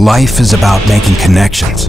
Life is about making connections,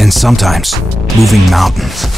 and sometimes moving mountains,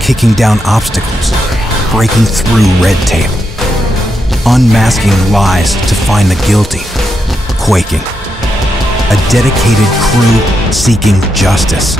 kicking down obstacles, breaking through red tape, unmasking lies to find the guilty, quaking. A dedicated crew seeking justice,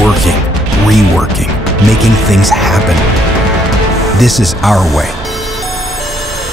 working, reworking, making things happen. This is our way.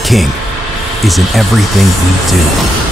King is in everything we do.